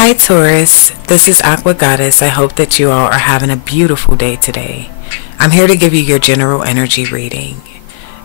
Hi Taurus, this is Aqua Goddess. I hope that you all are having a beautiful day today. I'm here to give you your general energy reading.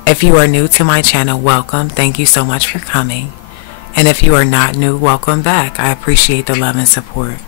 If you are new to my channel, welcome. Thank you so much for coming. And if you are not new, welcome back. I appreciate the love and support.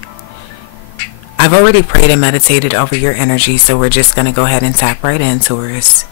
I've already prayed and meditated over your energy, so we're just going to go ahead and tap right in, Taurus.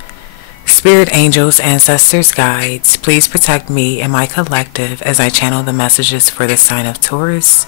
Spirit angels, ancestors, guides, please protect me and my collective as I channel the messages for the sign of Taurus,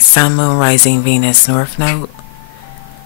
Sun, Moon, Rising, Venus, North Node.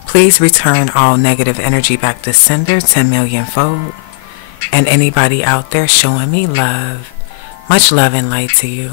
Please return all negative energy back to sender 10 million fold. And anybody out there showing me love, much love and light to you.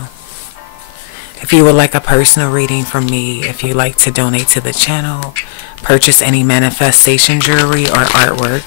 If you would like a personal reading from me, if you'd like to donate to the channel, purchase any manifestation jewelry or artwork,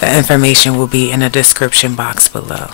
the information will be in the description box below.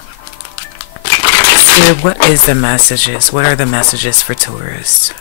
Spirit, what is the messages? What are the messages for Taurus?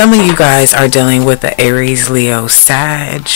Some of you guys are dealing with the Aries, Leo, Sag.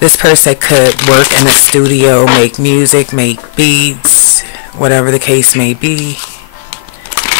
This person could work in a studio, make music, make beats, whatever the case may be.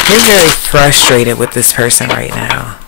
You're very frustrated with this person right now.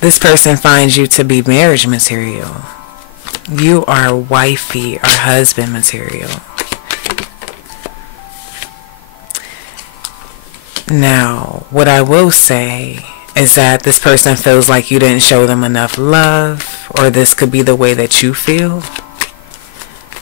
This person finds you to be marriage material. You are wifey or husband material. Now, what I will say is that this person feels like you didn't show them enough love, or this could be the way that you feel.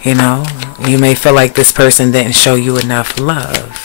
You know, you may feel like this person didn't show you enough love.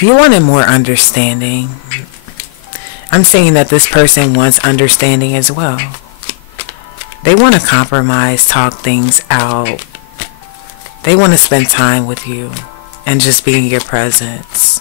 You wanted more understanding. I'm saying that this person wants understanding as well. They want to compromise, talk things out. They want to spend time with you and just be in your presence.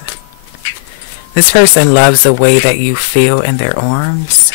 This person loves the way that you feel in their arms.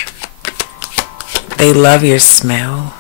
They love your smell.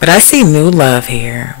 But I see new love here.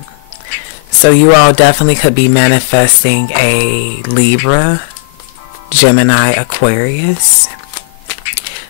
So you all definitely could be manifesting a Libra, Gemini, Aquarius.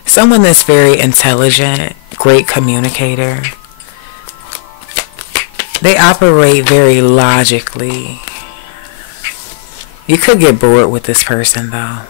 Someone that's very intelligent, great communicator. They operate very logically. You could get bored with this person though.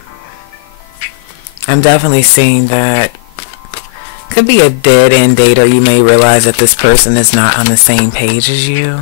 I'm definitely seeing that could be a dead end date or you may realize that this person is not on the same page as you.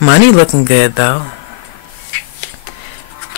Money looking good though.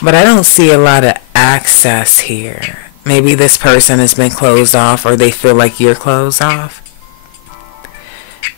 But I don't see a lot of access here. Maybe this person has been closed off or they feel like you're closed off.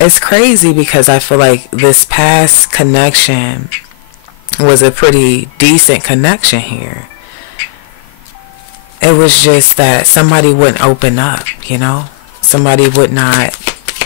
It's crazy because I feel like this past connection was a pretty decent connection here. It was just that somebody wouldn't open up, you know? Somebody would not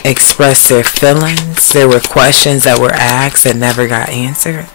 express their feelings. There were questions that were asked that never got answered.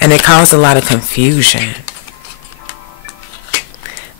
And it caused a lot of confusion.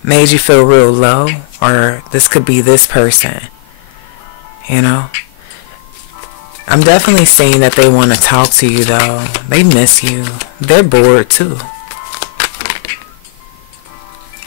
Made you feel real low. Or this could be this person. You know? I'm definitely saying that they want to talk to you though. They miss you. They're bored too.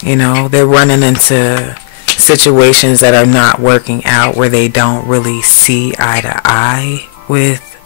You know, they're running into situations that are not working out where they don't really see eye to eye with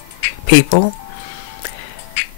people.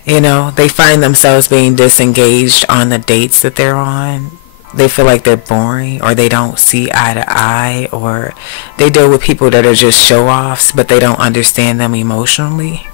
You know, they find themselves being disengaged on the dates that they're on. They feel like they're boring or they don't see eye to eye or they deal with people that are just show-offs but they don't understand them emotionally.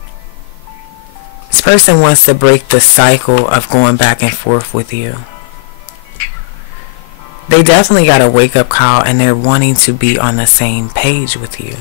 This person wants to break the cycle of going back and forth with you they definitely got a wake up call and they're wanting to be on the same page with you.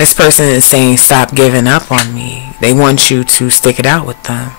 This person is saying stop giving up on me. They want you to stick it out with them.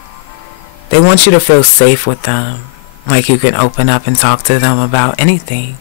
They want you to feel safe with them. Like you can open up and talk to them about anything.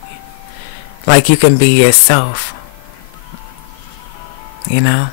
Like you can be yourself. You know?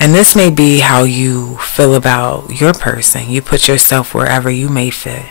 And this may be how you feel about your person. You put yourself wherever you may fit.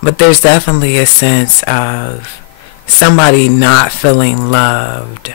But there's definitely a sense of somebody not feeling loved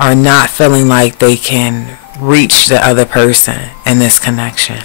or not feeling like they can reach the other person in this connection.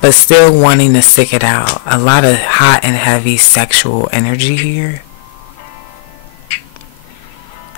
But still wanting to stick it out. A lot of hot and heavy sexual energy here.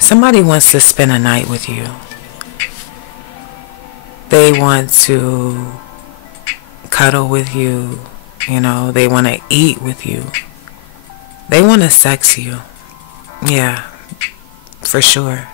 Somebody wants to spend a night with you. They want to cuddle with you. You know, they want to eat with you. They want to sex you. Yeah, for sure.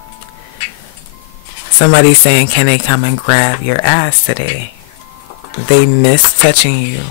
Somebody saying, can they come and grab your ass today? They miss touching you.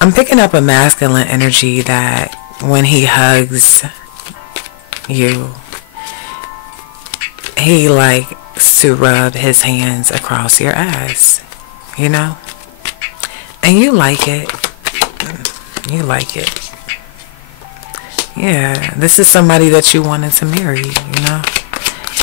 I'm picking up a masculine energy that when he hugs you, he likes to rub his hands across your ass, you know? And you like it. You like it. Yeah, this is somebody that you wanted to marry, you know?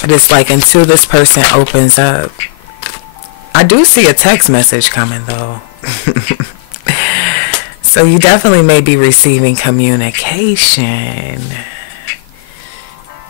But it's like until this person opens up. I do see a text message coming though. so you definitely may be receiving communication.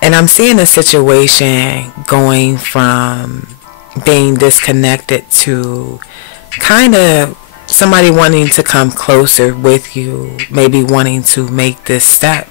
And I'm seeing a situation going from being disconnected to kind of somebody wanting to come closer with you, maybe wanting to make this step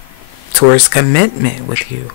towards commitment with you.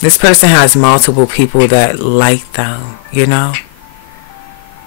This person has multiple people that like them, you know?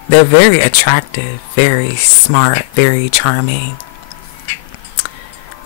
They're very attractive, very smart, very charming.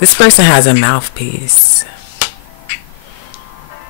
This person has a mouthpiece.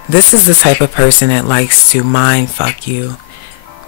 This is the type of person that likes to mind fuck you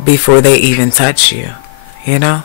before they even touch you, you know?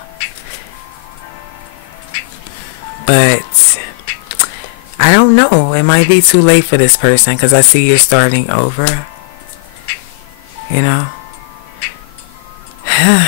But don't know. It might be too late for this person because I see you're starting over. You know?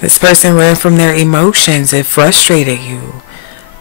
this person ran from their emotions. It frustrated you.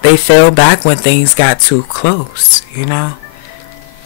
They fell back when things got too close, you know?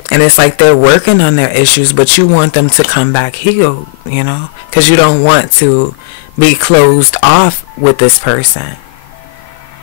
And it's like they're working on their issues, but you want them to come back healed, you know? Because you don't want to be closed off with this person.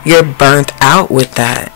You're burnt out with that.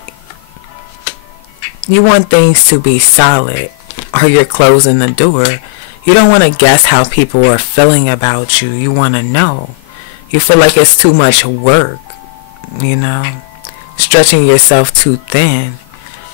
You want things to be solid or you're closing the door you don't want to guess how people are feeling about you. You want to know. You feel like it's too much work, you know, stretching yourself too thin.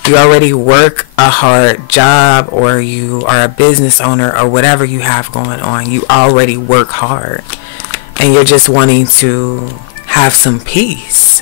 You already work a hard job or you are a business owner or whatever you have going on. You already work hard and you're just wanting to have some peace.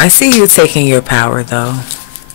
I see you taking your power though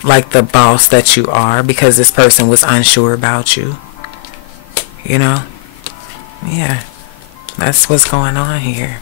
like the boss that you are because this person was unsure about you. You know? Yeah. That's what's going on here.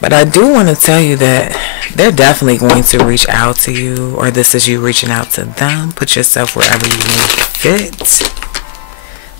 But I do want to tell you that they're definitely going to reach out to you or this is you reaching out to them. Put yourself wherever you may fit.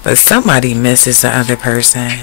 But somebody misses the other person.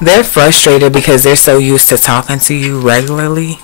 They're frustrated because they're so used to talking to you regularly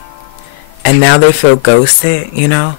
and now they feel ghosted, you know?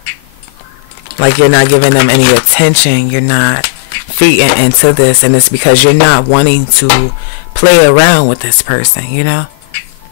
Like you're not giving them any attention, you're not feeding into this, and it's because you're not wanting to play around with this person, you know?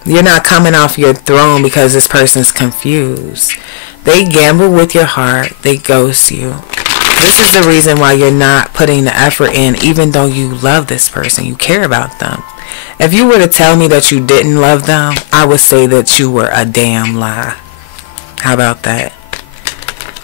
You're not coming off your throne because this person's confused. They gamble with your heart, they ghost you. This is the reason why you're not putting the effort in, even though you love this person, you care about them. If you were to tell me that you didn't love them, I would say that you were a damn lie. How about that?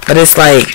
But it's like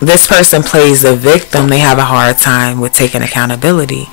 this person plays the victim. They have a hard time with taking accountability.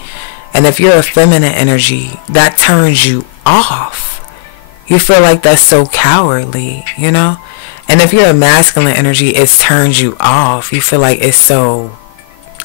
And if you're a feminine energy, that turns you off. You feel like that's so cowardly, you know? And if you're a masculine energy, it turns you off. You feel like it's so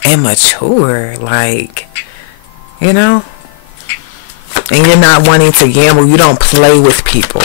immature. Like, you know? And you're not wanting to gamble. You don't play with people.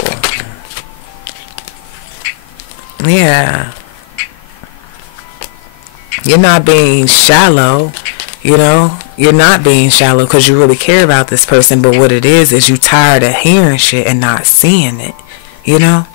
Yeah. You're not being shallow, you know? You're not being shallow because you really care about this person, but what it is is you're tired of hearing shit and not seeing it, you know?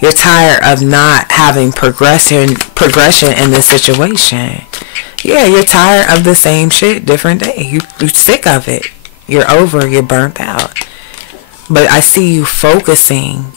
You're tired of not having progression progression in this situation. Yeah, you're tired of the same shit different day. You you're sick of it. You're over, you're burnt out. But I see you focusing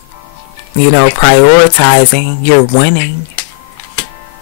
you know, prioritizing, you're winning,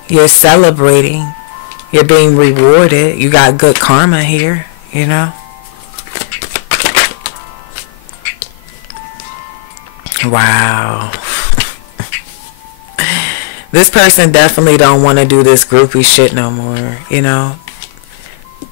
you're celebrating, You're being rewarded. You got good karma here, you know? Wow. this person definitely don't want to do this groupie shit no more, you know?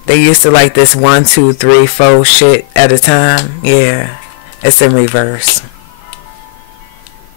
They used to like this one, two, three, four shit at a time. Yeah, it's in reverse.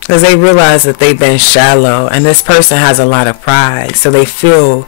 Because they realize that they've been shallow and this person has a lot of pride. So they feel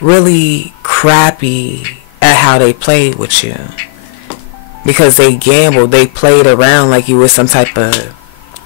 really crappy at how they played with you. Because they gambled. They played around like you were some type of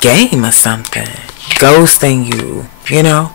game or something. Ghosting you, you know?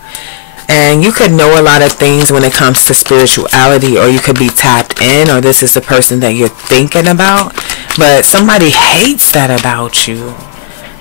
And you could know a lot of things when it comes to spirituality or you could be tapped in or this is the person that you're thinking about. But somebody hates that about you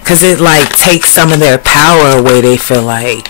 because it like takes some of their power away they feel like.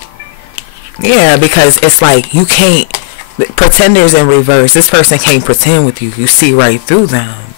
Yeah because it's like you can't pretenders in reverse this person can't pretend with you. You see right through them.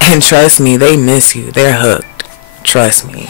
And trust me they miss you. They're hooked. Trust me.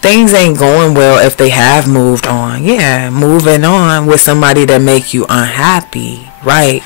Things ain't going well if they have moved on. Yeah moving on with somebody that make you unhappy right?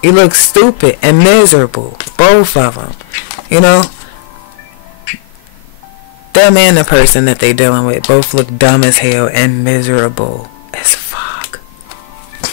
You look stupid and miserable both of them you know them and the person that they dealing with both look dumb as hell and miserable as fuck.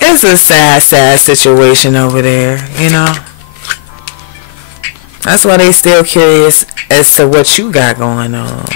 it's a sad, sad situation over there, you know. That's why they still curious as to what you got going on.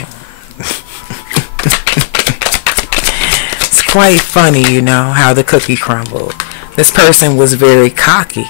it's quite funny, you know, how the cookie crumbled. This person was very cocky.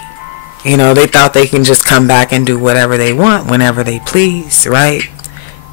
You know, they thought they can just come back and do whatever they want whenever they please, right?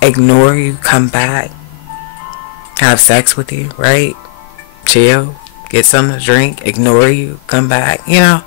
Ignore you, come back, have sex with you, right? Chill, get something to drink, ignore you, come back, you know?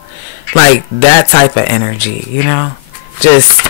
Like that type of energy, you know? Just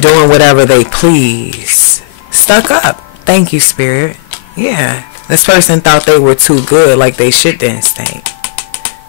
doing whatever they please. Stuck up. Thank you, Spirit. Yeah. This person thought they were too good, like they shit didn't stink.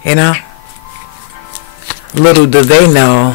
You know? Little do they know,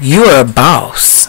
you're a boss.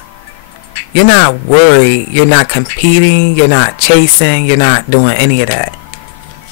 You're not worried. You're not competing. You're not chasing. You're not doing any of that.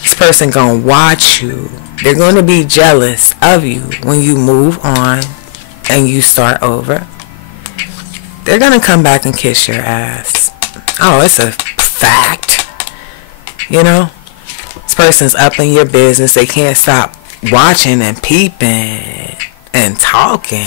This person gonna watch you. They're gonna be jealous of you when you move on and you start over. They're gonna come back and kiss your ass. Oh, it's a fact. You know? This person's up in your business. They can't stop watching and peeping and talking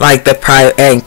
like the private and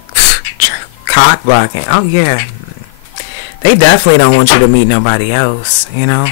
cock blocking. Oh yeah, they definitely don't want you to meet nobody else. You know,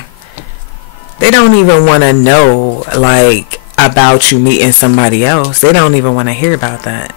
they don't even want to know like about you meeting somebody else. They don't even want to hear about that.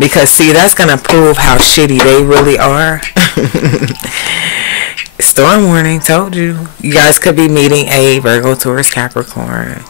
Because see, that's gonna prove how shitty they really are. Storm warning, told you. You guys could be meeting a Virgo, Taurus, Capricorn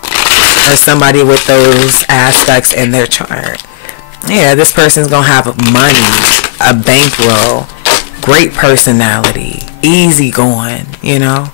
or somebody with those aspects in their chart. Yeah, this person's gonna have money, a bankroll, great personality, easy going, you know,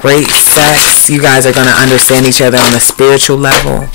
great sex. You guys are gonna understand each other on a spiritual level.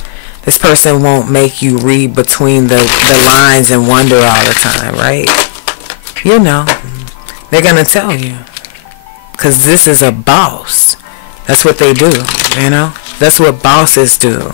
This person won't make you read between the, the lines and wonder all the time, right? You know, they're gonna tell you. Cause this is a boss. That's what they do, you know? That's what bosses do.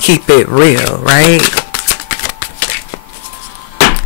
Keep it real, right?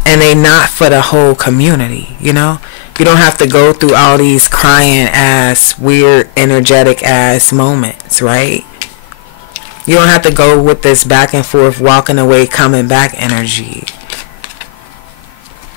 And they not for the whole community, you know? You don't have to go through all these crying ass, weird, energetic ass moments, right? You don't have to go with this back and forth, walking away, coming back energy.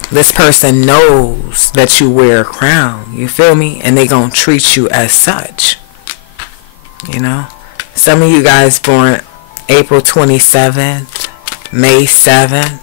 This person knows that you wear a crown, you feel me? And they gonna treat you as such, you know? Some of you guys born April 27th, May 7th,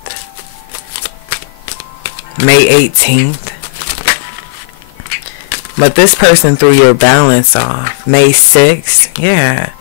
May 18th. But this person threw your balance off. May 6th, yeah.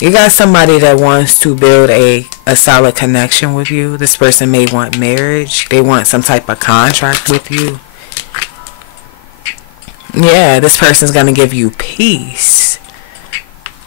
You got somebody that wants to build a, a solid connection with you. This person may want marriage. They want some type of contract with you. Yeah, this person's going to give you peace.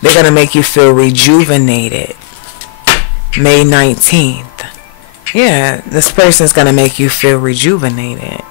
They're going to make you feel rejuvenated. May 19th. Yeah, this person's going to make you feel rejuvenated.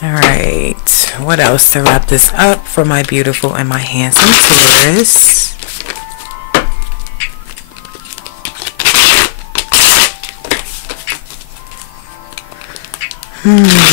Alright. what else to wrap this up for my beautiful and my handsome Taurus? Hmm.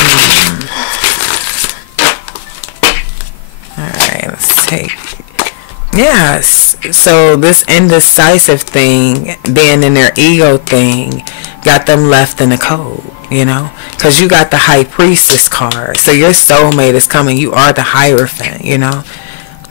Yes. So this indecisive thing, being in their ego thing, got them left in the cold, you know? Because you got the high priestess card. So your soulmate is coming. You are the hierophant, you know?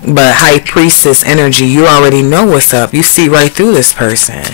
But high priestess energy, you already know what's up. You see right through this person.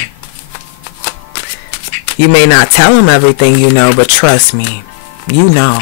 You may not tell them everything you know, but trust me, you know.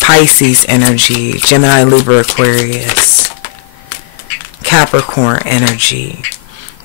Pisces energy, Gemini, Libra, Aquarius. Capricorn energy.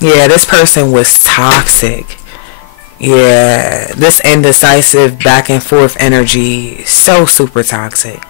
Yeah, this person was toxic. Yeah, this indecisive back and forth energy, so super toxic.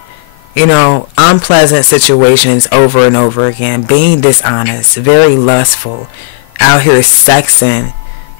You know, unpleasant situations over and over again, being dishonest, very lustful, out here sexing,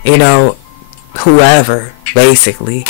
you know, whoever, basically.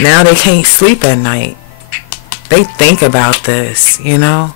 Now they can't sleep at night. They think about this, you know.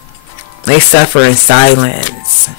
They suffer in silence.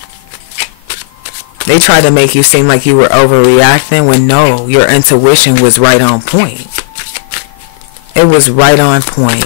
They try to make you seem like you were overreacting when no, your intuition was right on point. It was right on point.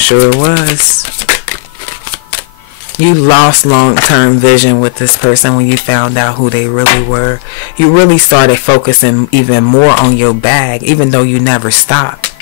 Sure was. You lost long-term vision with this person when you found out who they really were. You really started focusing even more on your bag, even though you never stopped.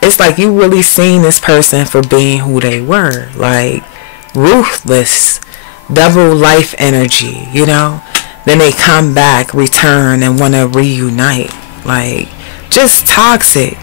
It's like you really seen this person for being who they were. Like, ruthless, double life energy, you know? Then they come back, return, and want to reunite. Like, just toxic.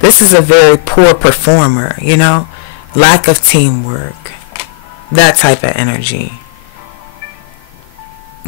This is a very poor performer, you know? Lack of teamwork that type of energy.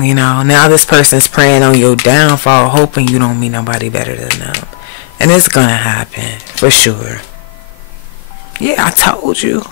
You know, now this person's praying on your downfall, hoping you don't meet nobody better than them. And it's gonna happen, for sure. Yeah, I told you.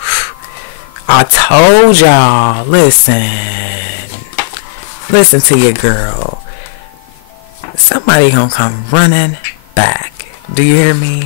I told y'all. Listen. Listen to your girl. Somebody gonna come running back. Do you hear me?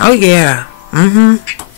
Oh yeah. Mm-hmm.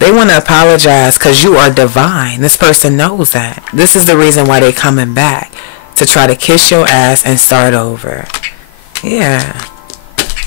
They want to apologize because you are divine. This person knows that. This is the reason why they coming back. To try to kiss your ass and start over. Yeah.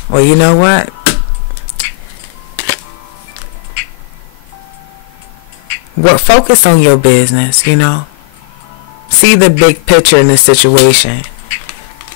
Well, you know what? Well, focus on your business, you know. See the big picture in this situation.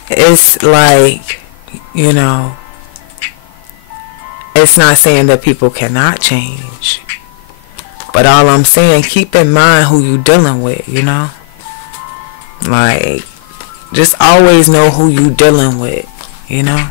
It's like, you know, it's not saying that people cannot change. But all I'm saying, keep in mind who you dealing with, you know? Like, just always know who you dealing with, you know?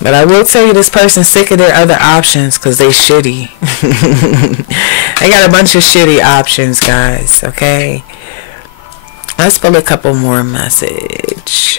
But I will tell you this person's sick of their other options because they shitty. they got a bunch of shitty options, guys, okay? Let's pull a couple more messages.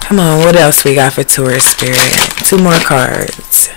Come on, what else we got for Taurus Spirit? Two more cards.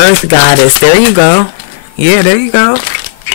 Earth Goddess. There you go. Yeah, there you go.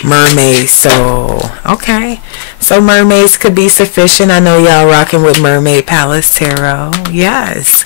Mermaid soul. Okay. So mermaids could be sufficient. I know y'all rocking with Mermaid Palace Tarot. Yes.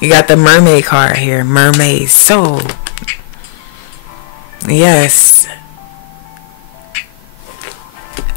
You got the mermaid card here. Mermaid soul. Yes.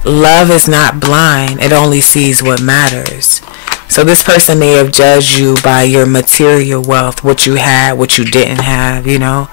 Love is not blind. It only sees what matters. So this person may have judged you by your material wealth, what you had, what you didn't have, you know.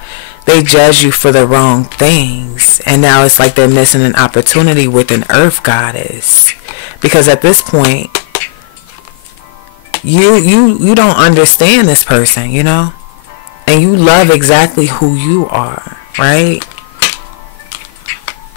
They judge you for the wrong things. And now it's like they're missing an opportunity with an earth goddess. Because at this point, you you you don't understand this person, you know? And you love exactly who you are, right?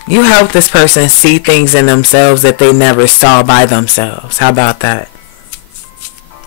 You help this person see things in themselves that they never saw by themselves. How about that?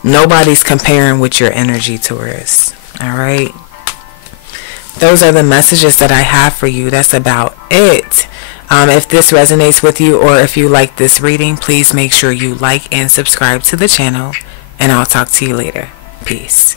Nobody's comparing with your energy, Taurus. All right. Those are the messages that I have for you. That's about it. Um, if this resonates with you or if you like this reading, please make sure you like and subscribe to the channel. And I'll talk to you later. Peace.